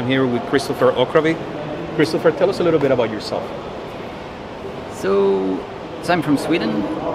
I'm here with Christopher Okhravi. Christopher, tell us a little bit about yourself. So, so I'm from Sweden,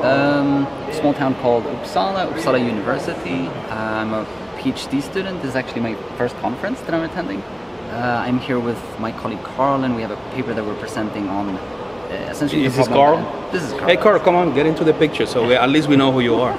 um, small town called Uppsala, Uppsala University. I'm a PhD student. This is actually my first conference that I'm attending. Uh, I'm here with my colleague Carl, and we have a paper that we're presenting on uh, essentially. Is this Carl? This is Carl. Hey, Carl, come on, get into the picture so we, at least we know who you are.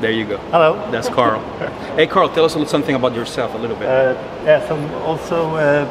There you go. Hello. That's Carl. Hey, Carl, tell us a little something about yourself a little bit. Uh, yes, I'm also a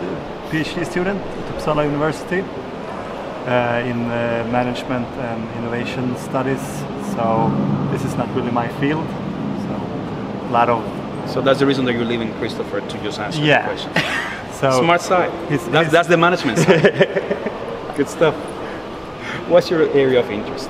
PhD student at Uppsala University uh, in uh, management and innovation studies. So this is not really my field. So a lot of so that's the reason that you're leaving Christopher to just answer Yeah. the questions. so Smart side. That's, that's the management side. Good stuff. What's your area of interest?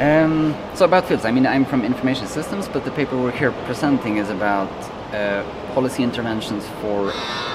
Um, so about fields, I mean, I'm from information systems, but the paper we're here presenting is about uh, policy interventions for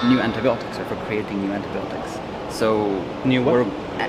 new antibiotics or for creating new antibiotics. So New what? we're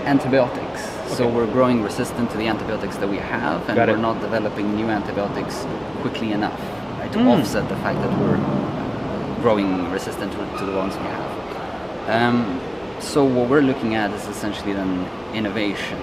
antibiotics. So we're growing resistant to the antibiotics that we have, and we're not developing new antibiotics quickly enough right, to Mm. offset the fact that we're growing resistant to, to the ones we have. Um, so what we're looking at is essentially then innovation.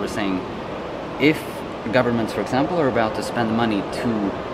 We're saying if governments, for example, are about to spend money to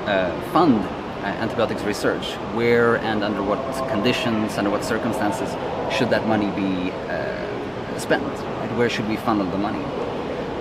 uh, fund uh, antibiotics research, where and under what conditions, under what circumstances should that money be uh, spent? Right? Where should we funnel the money?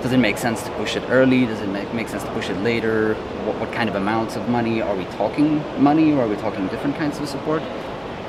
Does it make sense to push it early? Does it make, make sense to push it later? What, what kind of amounts of money? Are we talking money or are we talking different kinds of support?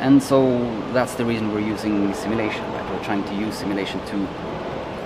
And so that's the reason we're using simulation, right? We're trying to use simulation to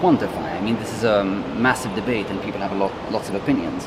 quantify. I mean, this is a massive debate and people have a lot, lots of opinions.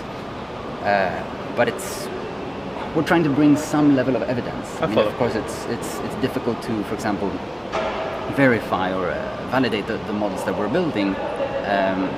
Uh, but it's we're trying to bring some level of evidence. I mean, of course, it's it's it's difficult to, for example, verify or uh, validate the, the models that we're building. Um,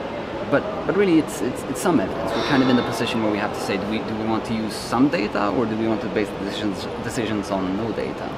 but but really, it's, it's it's some evidence. We're kind of in the position where we have to say, do we do we want to use some data or do we want to base decisions decisions on no data?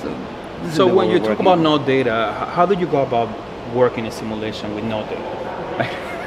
So. So when you talk about on. no data, how do you go about working in a simulation with no data?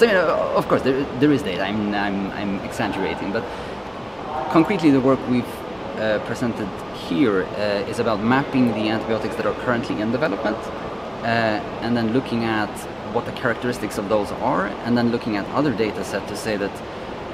So, you know, of course, there, there is data. I'm, I'm, I'm exaggerating, but concretely, the work we've uh, presented here uh, is about mapping the antibiotics that are currently in development, uh, and then looking at what the characteristics of those are, and then looking at other data set to say that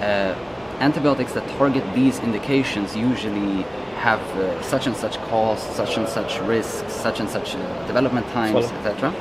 uh, antibiotics that target these indications usually have uh, such and such costs, such and such risks, such and such uh, development times, etc.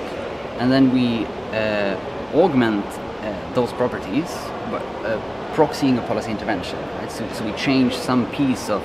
And then we uh, augment uh, those properties by uh, proxying a policy intervention. Right? So, so we change some piece of,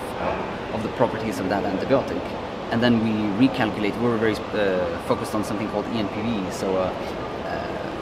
of the properties of that antibiotic, and then we recalculate. We're very uh, focused on something called ENPV, so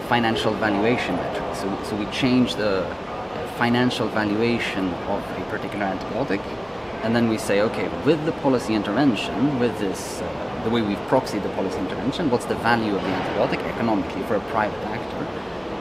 financial valuation metric. So, so we change the financial valuation of a particular antibiotic, and then we say, okay, with the policy intervention, with this, uh, the way we've proxied the policy intervention, what's the value of the antibiotic economically for a private actor,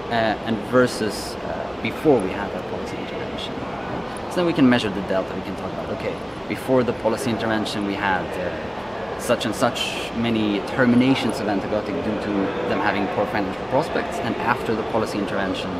uh, and versus uh, before we had that policy intervention. right? So then we can measure the delta. We can talk about, okay, before the policy intervention, we had. Uh, such and such many terminations of antibiotic due to them having poor financial prospects, and after the policy intervention,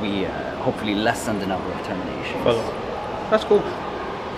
we uh, hopefully lessen the number of terminations. Follow. That's cool.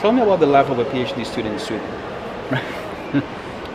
Tell me about the life of a PhD student in Sweden.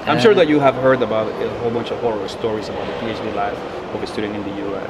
I'm sure that um, you have heard about a whole bunch of horror stories about the PhD life of a student in the US.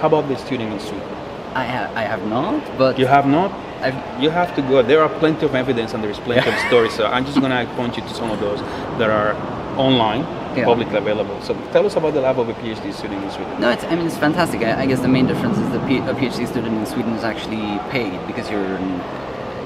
How about the student in Sweden? I, ha- I have not, but You have not? I've, You have to go. There are plenty of evidence and there's plenty of stories. So I'm just gonna point you to some of those that are online, Yeah. publicly available. So tell us about the life of a PhD student in Sweden. no, it's, I mean it's fantastic. I, I guess the main difference is that P- a PhD student in Sweden is actually paid because you're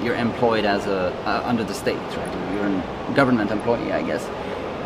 you're employed as a uh, under the state, right? You're a government employee, I guess.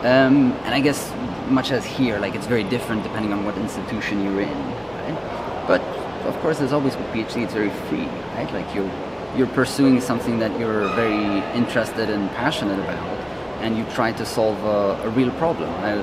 Um, and I guess much as here, like it's very different depending on what institution you're in, right? But of course, there's always with PhD, it's very free, right? Like you're you're pursuing something that you're very interested and passionate about, and you try to solve a, a real problem. I,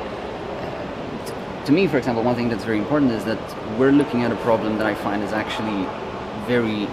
to me, for example, one thing that's very important is that we're looking at a problem that I find is actually very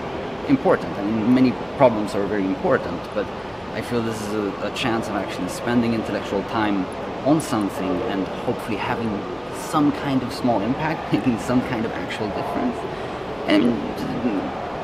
important. I mean, many problems are very important, but I feel this is a, a chance of actually spending intellectual time on something and hopefully having some kind of small impact, making some kind of actual difference. And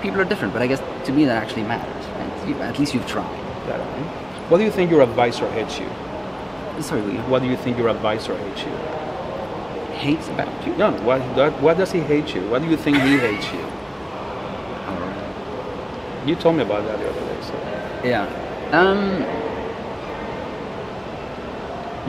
people are different, but I guess to me that actually matters. Right? At least you've tried. It. What do you think your advisor hates you? Sorry. What do you think your advisor hates you? Hates about you? No, what, what, what does he hate you? What do you think he hates you? You told me about that the other day. So yeah. Um,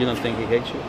you don't think he hates you?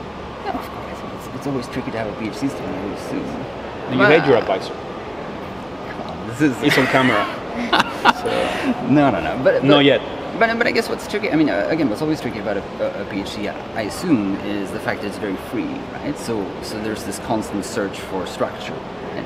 no, of course. It's, it's always tricky to have a PhD student, you Well, hate your advisor. Come on, this is It's on camera. so, no, no, no. But, but not yet. But, but I guess what's tricky, I mean, uh, again, what's always tricky about a, a, a PhD, I assume, is the fact that it's very free, right? So, so there's this constant search for structure, right?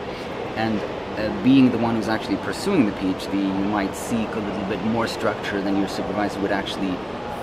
And uh, being the one who's actually pursuing the PhD, you might seek a little bit more structure than your supervisor would actually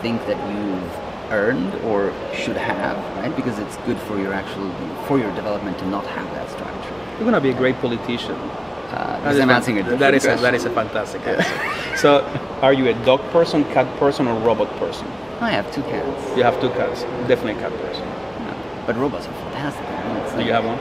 think that you've earned or should have, right? Because it's good for your actual, for your development to not have that structure. You're gonna be a great politician. Uh, That is I'm fan- answering a that is a, that is a fantastic answer. so, are you a dog person, cat person, or robot person? I have two cats. You have two cats. Definitely a cat person. Yeah. But robots are fantastic. I mean, it's Do like- you have one?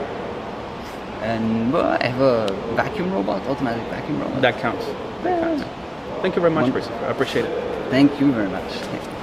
And well, I have a vacuum robot, automatic vacuum robot. That counts. That counts. Thank you very much, Christopher. I appreciate it. Thank you very much.